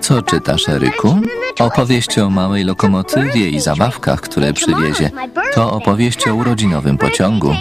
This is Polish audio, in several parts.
Co czytasz, Eryku? Opowieść o małej lokomotywie i zabawkach, które przywiezie. To opowieść o urodzinowym pociągu.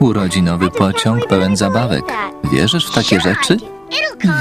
Urodzinowy pociąg pełen zabawek. Wierzysz w takie rzeczy?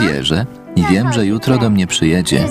Wierzę i wiem, że jutro do mnie przyjedzie.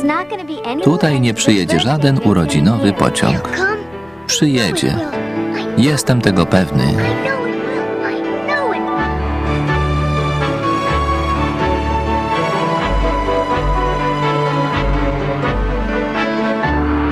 Tutaj nie przyjedzie żaden urodzinowy pociąg. Przyjedzie. Jestem tego pewny.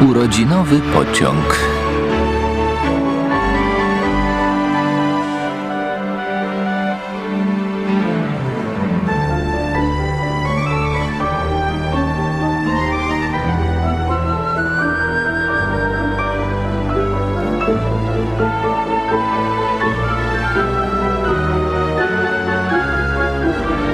Urodzinowy pociąg.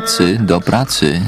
Pracy, do pracy.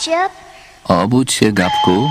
Chip. Obudź się, Gabku.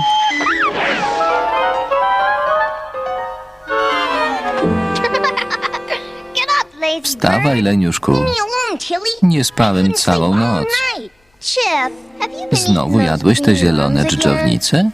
Get up, lazy Wstawaj, Leniuszku. Leave me alone, Tilly. Nie spałem całą noc. night. Chip, have you been Znowu eating jadłeś those te zielone beans dżdżownice?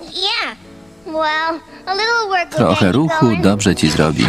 Yeah. Well, a little work will Trochę you ruchu going. dobrze ci zrobi.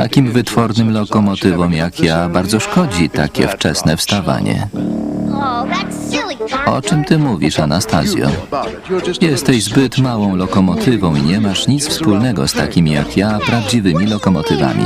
Takim wytwornym lokomotywom jak ja bardzo szkodzi takie wczesne wstawanie. O czym ty mówisz, Anastazjo? Jesteś zbyt małą lokomotywą i nie masz nic wspólnego z takimi jak ja, prawdziwymi lokomotywami.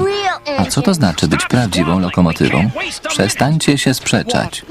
A co to znaczy być prawdziwą lokomotywą? Przestańcie się sprzeczać.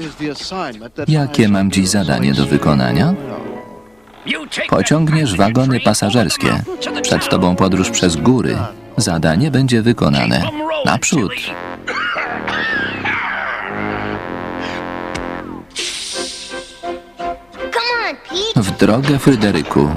Jakie mam dziś zadanie do wykonania? Pociągniesz wagony pasażerskie. Przed tobą podróż przez góry. Zadanie będzie wykonane. Naprzód. W drogę, Fryderyku.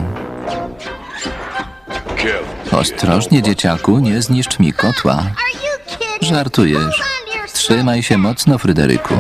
Ostrożnie, dzieciaku, nie zniszcz mi kotła. Żartujesz. Trzymaj się mocno, Fryderyku.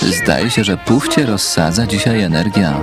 Zdaje się, że puf cię rozsadza dzisiaj energia.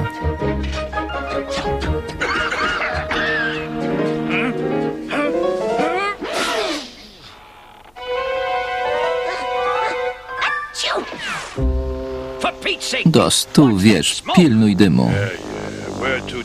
Do stu, wiesz, pilnuj dymu.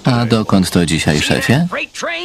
A dokąd to dzisiaj, szefie?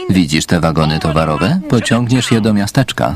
Widzisz te wagony towarowe? Pociągniesz je do miasteczka.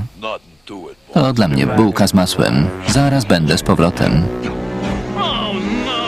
To dla mnie bułka z masłem. Zaraz będę z powrotem.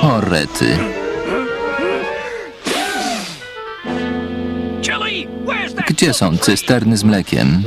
O rety. Gdzie są cysterny z mlekiem?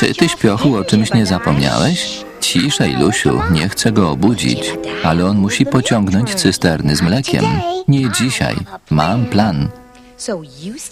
Czy ty, śpiochu, o czymś nie zapomniałeś? Ciszej, Lusiu, nie chcę go obudzić, ale on musi pociągnąć cysterny z mlekiem. Nie dzisiaj. Mam plan.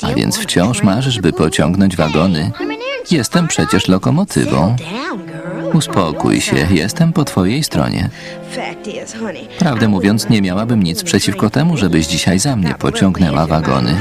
A więc wciąż marzysz, by pociągnąć wagony? Jestem przecież lokomotywą. Uspokój się, jestem po twojej stronie. Prawdę mówiąc, nie miałabym nic przeciwko temu, żebyś dzisiaj za mnie pociągnęła wagony.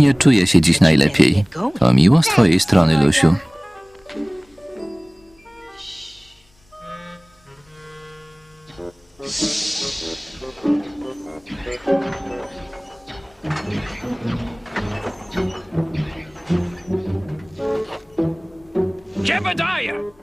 Nie czuję się dziś najlepiej. To miło z twojej strony, Lusiu.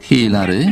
Hilary,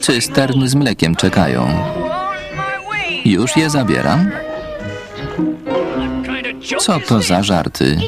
cysterny z mlekiem czekają. Już je zabieram? Co to za żarty?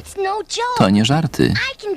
To nie żarty.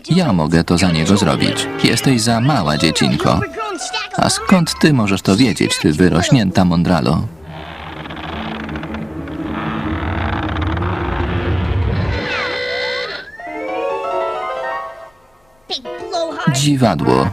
Ja mogę to za niego zrobić. Jesteś za mała, dziecinko. A skąd ty możesz to wiedzieć, ty wyrośnięta mądralo? Dziwadło.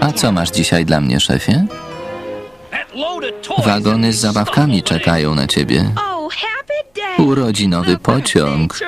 A co masz dzisiaj dla mnie, szefie? Wagony z zabawkami czekają na ciebie. Urodzinowy pociąg.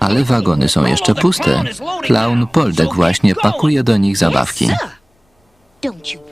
Ale wagony są jeszcze puste. Klaun Poldek właśnie pakuje do nich zabawki.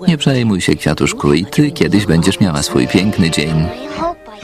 Nie przejmuj się, kwiatuszku, i ty kiedyś będziesz miała swój piękny dzień.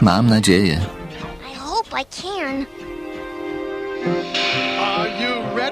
Mam nadzieję.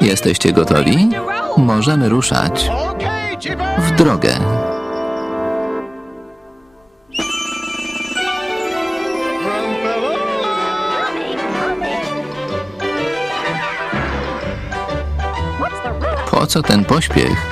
Jesteście gotowi? Możemy ruszać. W drogę. Po co ten pośpiech?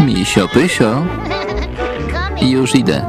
Misio pysio, już idę.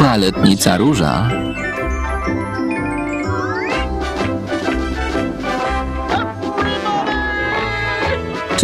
Baletnica róża.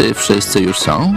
Czy wszyscy już są?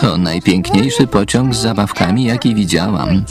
To najpiękniejszy pociąg z zabawkami, jaki widziałam.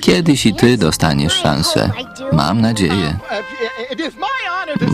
Kiedyś i ty dostaniesz szansę. Mam nadzieję.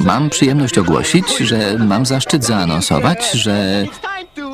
Mam przyjemność ogłosić, że mam zaszczyt zaanonsować, że.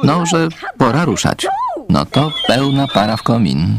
No, że pora ruszać. No to pełna para w komin.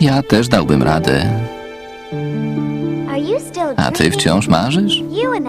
Ja też dałbym radę. A ty wciąż marzysz?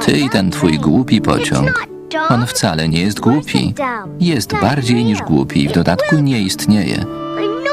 Ty i ten twój głupi pociąg. On wcale nie jest głupi. Jest bardziej niż głupi i w dodatku nie istnieje.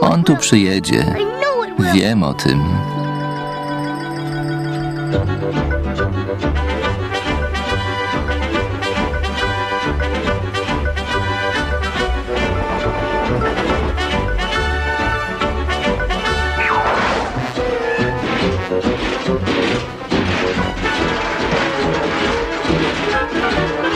On tu przyjedzie. Wiem o tym.